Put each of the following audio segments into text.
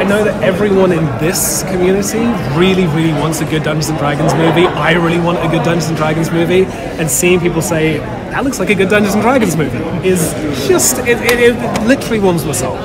I know that everyone in this community really, really wants a good Dungeons and Dragons movie. I really want a good Dungeons and Dragons movie, and seeing people say that looks like a good Dungeons and Dragons movie is just it, it, it literally warms my soul.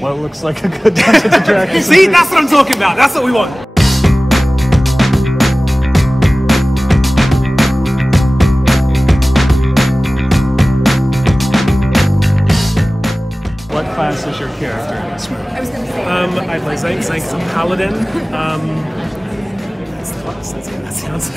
Well, it looks like a good Dungeons and Dragons. See, that's what I'm talking about. That's what we want. Class is your character in this movie? I was going to say. Um, I play Xenk. Xenk's a paladin. Um, that's the class. That's, that's the answer.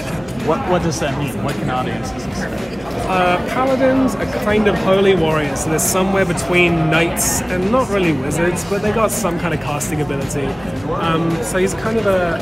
What What does that mean? What can audiences expect? Uh, paladins are kind of holy warriors, so they're somewhere between knights and not really wizards, but they got some kind of casting ability. Um, so he's kind of a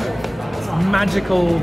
magical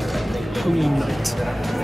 holy knight.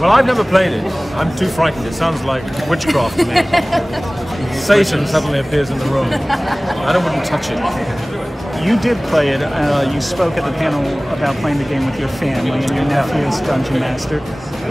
Well, I've never played it. I'm too frightened. It sounds like witchcraft to me. Satan suddenly appears in the room. I don't want to touch it. You did play it. Uh, you spoke at the panel about playing the game with your family, and your nephew is Dungeon Master.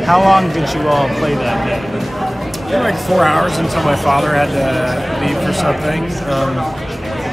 How long did you all play that game? like four hours until my father had to leave for something. Um,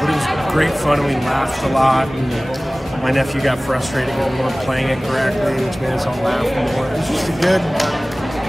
but it was great fun and we laughed a lot. And my nephew got frustrated because we weren't playing it correctly, which made us all laugh more. It was just a good,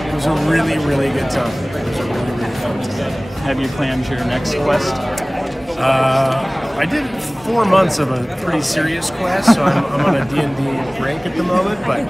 it was a really, really good time. It was a really, really fun time. Have you planned your next quest? Uh, I did four months of a pretty serious quest, so I'm, I'm on a D&D break at the moment, but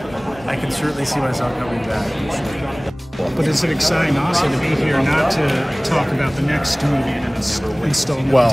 I can certainly see myself coming back. But it's an exciting also to be here, not to talk about the next movie in its installment, Well-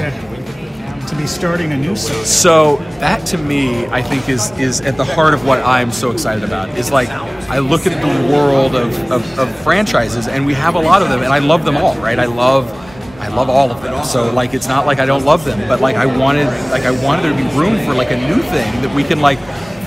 to, be starting a new saga. So that to me, I think is is at the heart of what I'm so excited about. Is like I look at the world of, of, of franchises, and we have a lot of them, and I love them all. Right? I love. I love all of them. So like it's not like I don't love them, but like I wanted like I wanted there to be room for like a new thing that we can like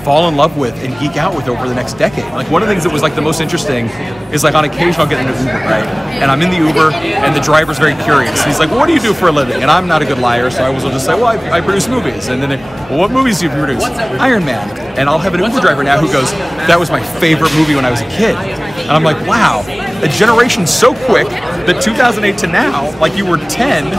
fall in love with and geek out with over the next decade. Like one of the things that was like the most interesting is like on occasion I'll get in an Uber, right? And I'm in the Uber and the driver's very curious. He's like, well, what do you do for a living? And I'm not a good liar, so I will just say, well, I, I produce movies. And then, well, what movies do you produce? Iron Man. And I'll have an Uber driver now who goes, that was my favorite movie when I was a kid. And I'm like, wow, a generation so quick that 2008 to now, like you were 10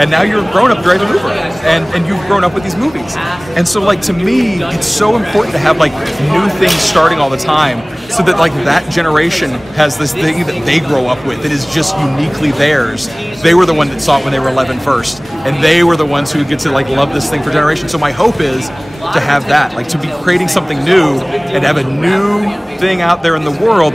and now you're grown up driving Uber and, and you've grown up with these movies. And so like to me, it's so important to have like new things starting all the time so that like that generation has this thing that they grow up with that is just uniquely theirs. They were the one that saw it when they were 11 first and they were the ones who get to like love this thing for generations. So my hope is to have that, like to be creating something new and have a new thing out there in the world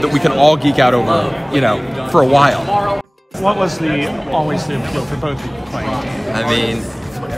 that we can all geek out over, you know, for a while. What was the always the appeal for both of you playing? I mean,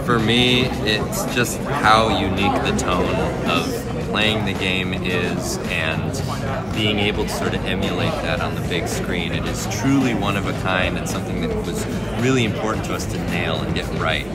for me, it's just how unique the tone of playing the game is and being able to sort of emulate that on the big screen. It is truly one of a kind. It's something that was really important to us to nail and get right.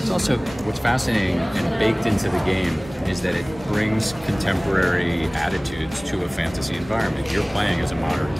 It's also what's fascinating and baked into the game is that it brings contemporary attitudes to a fantasy environment. You're playing as a modern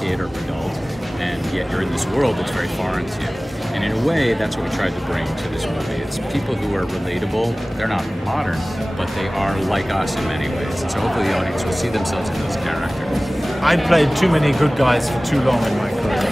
kid or adult, and yet you're in this world that's very foreign to you. And in a way, that's what we tried to bring to this movie. It's people who are relatable. They're not modern, but they are like us in many ways. And so hopefully the audience will see themselves in those characters. I played too many good guys for too long in my career,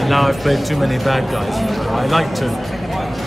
and now I've played too many bad guys. I like to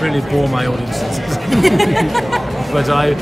really bore my audiences, but I,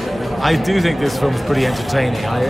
I do think this film's pretty entertaining. I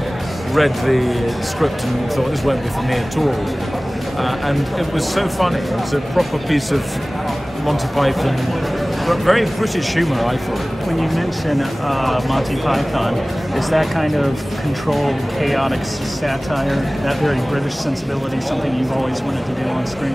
read the script and thought this won't be for me at all, uh, and it was so funny. It was a proper piece of Monty Python, very British humour. I thought. When you mention uh, Monty Python, is that kind of controlled, chaotic satire, that very British sensibility, something you've always wanted to do on screen?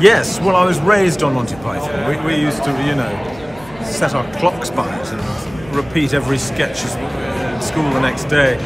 Yes, well, I was raised on Monty Python. We, we used to, you know, set our clocks by it and repeat every sketch at school the next day.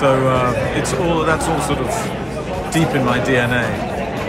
So uh, it's all that's all sort of deep in my DNA,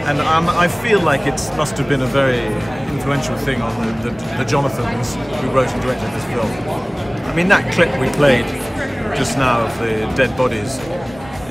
and um, I feel like it must have been a very influential thing on the, the, the Jonathans who wrote and directed this film. I mean, that clip we played just now of the dead bodies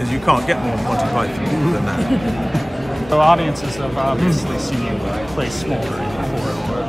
is you can't get more Monty Python than that. The audiences have obviously seen you play Smolder before.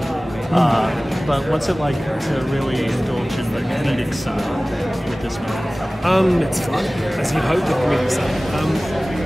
Uh, but what's it like to really indulge in the comedic side with this movie? Um, it's fun, as you hope the comedic side. Um,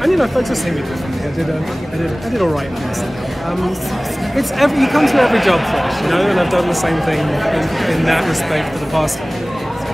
and you know, folks have seen me differently. I did, I did, I did all right. Um, it's every, you come to every job fresh, you know, and I've done the same thing in, in that respect for the past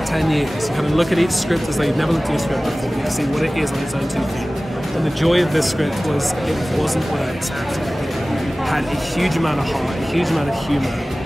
10 years, you kind of look at each script as though you've never looked at a script before, you see what it is on its own two feet. And the joy of this script was it wasn't what I expected. It had a huge amount of heart, a huge amount of humor,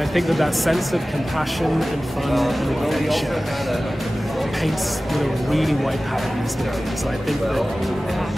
and I think that that sense of compassion and fun and adventure paints with a really white palette in this movie. So I think that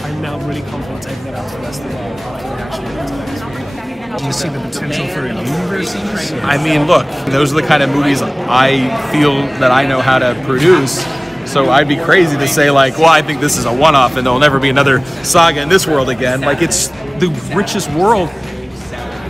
I'm now really confident taking that out to the rest of the world after we actually get to this movie. Do you see the potential for a universe? I mean, look, those are the kind of movies I feel that I know how to produce. So I'd be crazy to say like, well, I think this is a one-off and there'll never be another saga in this world again. Like it's the richest world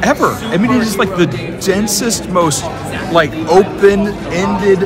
ever. I mean, it's like the densest, most like open-ended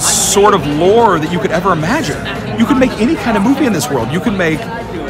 sort of lore that you could ever imagine. You could make any kind of movie in this world. You could make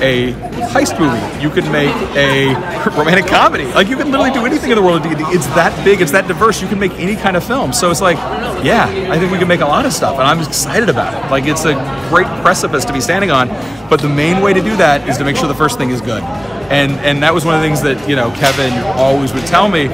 a heist movie. You could make a romantic comedy. Like you can literally do anything in the world of D&D. It's that big. It's that diverse. You can make any kind of film. So it's like, yeah, I think we can make a lot of stuff, and I'm excited about it. Like it's a great precipice to be standing on. But the main way to do that is to make sure the first thing is good. And and that was one of the things that you know Kevin always would tell me.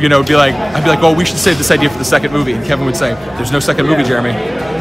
You know, be like, I'd be like, oh, we should save this idea for the second movie, and Kevin would say, there's no second movie, Jeremy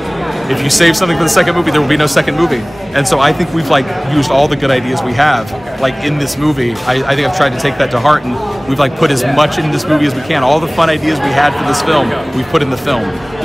if you save something for the second movie, there will be no second movie. And so I think we've like used all the good ideas we have, like in this movie. I, I think I've tried to take that to heart, and we've like put as much in this movie as we can. All the fun ideas we had for this film, we've put in the film,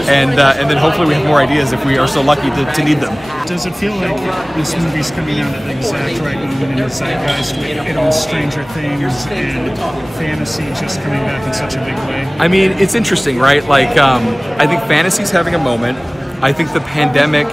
and uh, and then hopefully we have more ideas if we are so lucky to, to need them. Does it feel like this movie's coming out at the exact right moment in the zeitgeist with it on Stranger Things and fantasy just coming back in such a big way? I mean, it's interesting, right? Like, um, I think fantasy's having a moment. I think the pandemic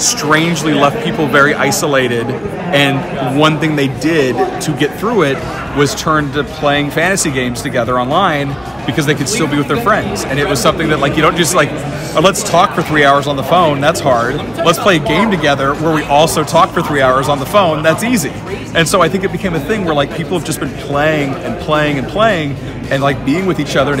strangely left people very isolated, and one thing they did to get through it was turn to playing fantasy games together online because they could still be with their friends. And it was something that, like, you don't just like, oh, let's talk for three hours on the phone. That's hard. Let's play a game together where we also talk for three hours on the phone. That's easy. And so I think it became a thing where like people have just been playing and playing and playing and like being with each other and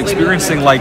experiencing like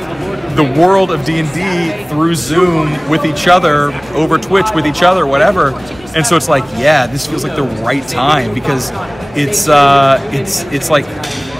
the world of D&D through Zoom with each other, over Twitch with each other, whatever. And so it's like, yeah, this feels like the right time because it's uh, it's it's like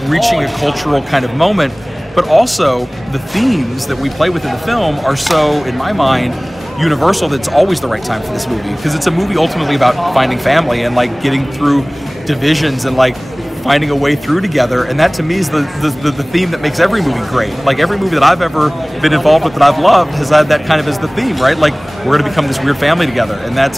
reaching a cultural kind of moment, but also the themes that we play with in the film are so, in my mind, universal that it's always the right time for this movie because it's a movie ultimately about finding family and like getting through divisions and like finding a way through together. And that to me is the, the, the, the theme that makes every movie great. Like every movie that I've ever been involved with that I've loved has had that kind of as the theme, right? Like we're going to become this weird family together. And that's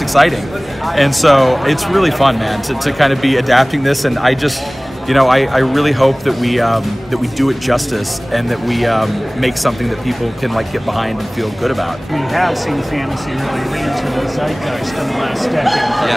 exciting. And so it's really fun, man, to, to kind of be adapting this. And I just, you know, I, I really hope that we um, that we do it justice and that we um, make something that people can like get behind and feel good about. We have seen fantasy really re-enter the zeitgeist in the last decade.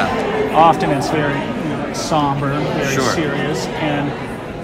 Yeah. Often it's very you know, somber, very Sure. serious, and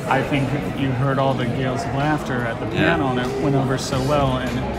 I think you heard all the gales of laughter at the Yeah. panel, and it went over so well. And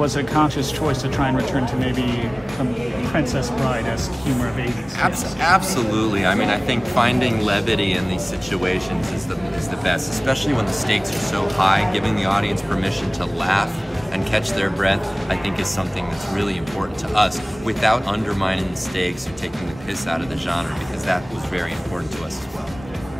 was a conscious choice to try and return to maybe a Princess Bride-esque humor of 80s. Abs- absolutely. I mean, I think finding levity in these situations is the is the best, especially when the stakes are so high. Giving the audience permission to laugh and catch their breath, I think, is something that's really important to us, without undermining the stakes or taking the piss out of the genre, because that was very important to us as well.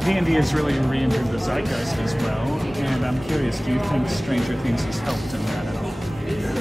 D&D has really re-entered the zeitgeist as well, and I'm curious, do you think Stranger Things has helped in that at all?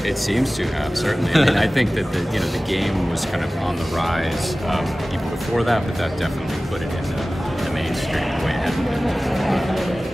It seems to have certainly. I mean, I think that the you know the game was kind of on the rise um, even before that, but that definitely put it in the, the mainstream the way it had been.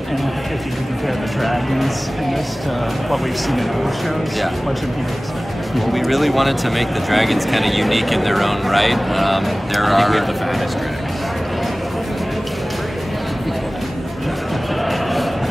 And if you can compare the dragons in this to what we've seen in other shows, Yeah. what should people expect? Well, we really wanted to make the dragons kind of unique in their own right. Um, there I think we have are the fattest dragon.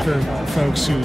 For folks who,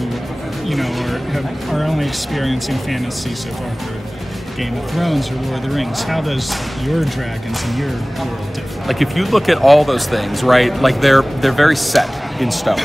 you know, are, have, are only experiencing fantasy so far through Game of Thrones or Lord of the Rings, how does your dragons and your world differ? Like if you look at all those things, right? Like they're they're very set in stone,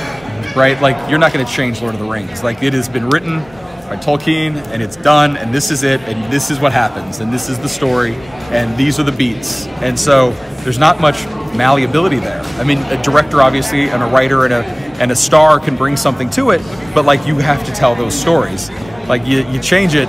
right? Like you're not going to change Lord of the Rings. Like it has been written by Tolkien and it's done and this is it and this is what happens and this is the story and these are the beats. And so there's not much malleability there. I mean, a director obviously and a writer and a and a star can bring something to it, but like you have to tell those stories. Like you, you change it,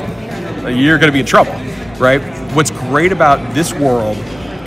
you're going to be in trouble, right? What's great about this world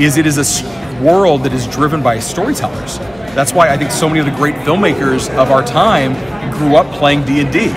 is it is a world that is driven by storytellers. That's why I think so many of the great filmmakers of our time grew up playing D&D.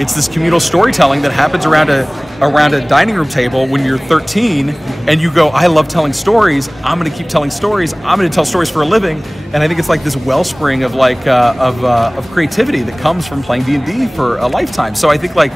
It's this communal storytelling that happens around a around a dining room table when you're 13 and you go, I love telling stories. I'm going to keep telling stories. I'm going to tell stories for a living. And I think it's like this wellspring of like uh, of, uh, of creativity that comes from playing D&D for a lifetime. So I think like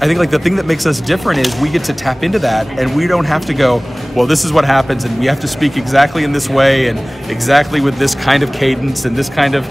I think like the thing that makes us different is we get to tap into that and we don't have to go, well, this is what happens and we have to speak exactly in this way and exactly with this kind of cadence and this kind of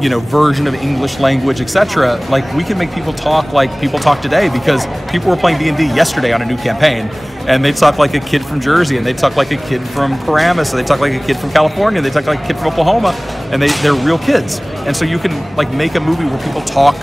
you know version of English language, etc. Like we can make people talk like people talk today because people were playing D&D yesterday on a new campaign and they talk like a kid from Jersey and they talk like a kid from Paramus and they talk like a kid from California, and they talk like a kid from Oklahoma and they, they're real kids. And so you can like make a movie where people talk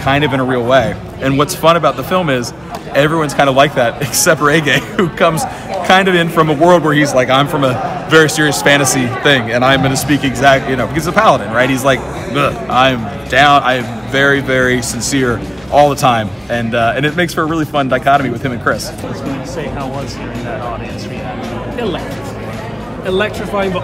kind of in a real way. And what's fun about the film is everyone's kind of like that except Regé, who comes kind of in from a world where he's like, I'm from a very serious fantasy thing, and I'm going to speak exact, you know, because he's a paladin, right? He's like, I'm down. I am very, very sincere all the time, and uh, and it makes for a really fun dichotomy with him and Chris. I was going to say, how was hearing that audience reaction? electrifying. Electrifying, but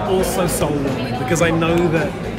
also soul warming because I know that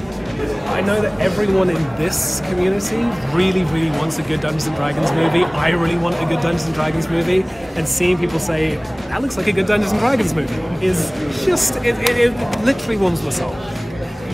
I know that everyone in this community really, really wants a good Dungeons and Dragons movie. I really want a good Dungeons and Dragons movie, and seeing people say that looks like a good Dungeons and Dragons movie is just it, it, it literally warms my soul.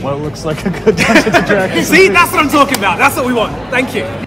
What looks like a good Dungeons and Dragons See, that's what I'm talking about. That's what we want. Thank you.